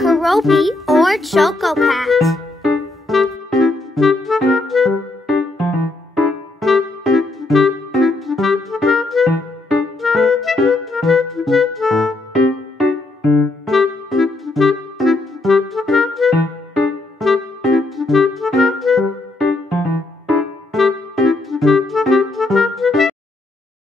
Karopi, or Choco Pat.